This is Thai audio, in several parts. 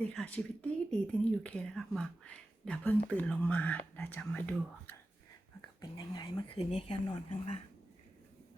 ดีค่ะชีวิตดีดีที่นี่ยูเคนะคะมาดี๋ยวเพิ่งตื่นลงมาดี๋ยวจะมาดูมันก็เป็นยังไงเมื่อคืนนี้แค่นอนข้างล่าง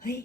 เฮ้ย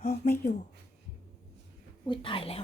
อ๋อไม่อยู่ อุ้ยตายแล้ว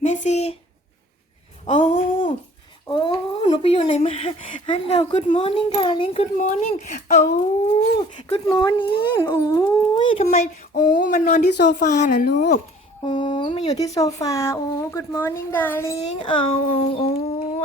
แม่ซีโอ้โอ้หนูไปอยู่ไหนมาฮัลโหล good morning darling good morning โอ้ good morning โอ้ยทำไม โอ้มันนอนที่โซฟาเหรอลูก โอ้มาอยู่ที่โซฟา โอ้ good morning darling โอ้โอ้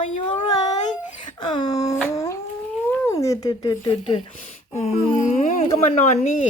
are you alright โอ้ดืดดืดดืดดืดดืดอืมก็มานอนนี่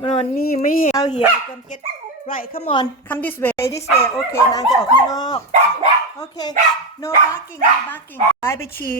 มานอนนี่ไม่เห็นเอาเหี้ยกัน get right come on come this way this way โอเคนางจะออกข้างนอก โอเค no barking no barking ไปไปฉี่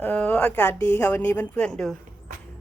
เอออากาศดีค่ะวันนี้เพื่อนๆดู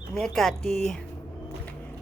วันนี้อากาศดี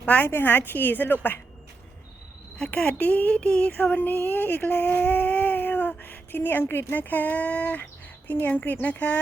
ไปไปหาฉี่สรุปไป อากาศดีดีค่ะวันนี้อีกแล้ว ที่นี่อังกฤษนะคะ ที่นี่อังกฤษนะคะ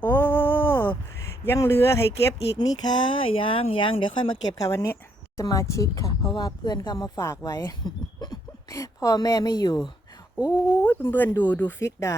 โอ้ยังเหลือให้เก็บอีกนี่ค่ะยังยังเดี๋ยวค่อยมาเก็บค่ะวันนี้สมาชิกค่ะ เพราะว่าเพื่อนเขามาฝากไว้ พ่อแม่ไม่อยู่โอ้ยเพื่อนๆดูดูฟิกดา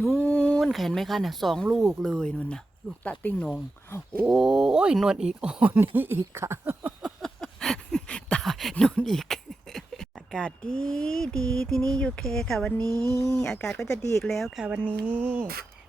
นู่นเห็นไหมคะน่ะสองลูกเลยนู่นน่ะ ลูกตะติ้งนง โอ้ยนวลอีกโอ้นี่อีกค่ะ ตายนวลอีกากาศดีดีที่นี่ยูเคค่ะวันนี้ อากาศก็จะดีอีกแล้วค่ะวันนี้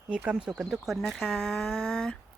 มีความสุขกันทุกคนนะคะ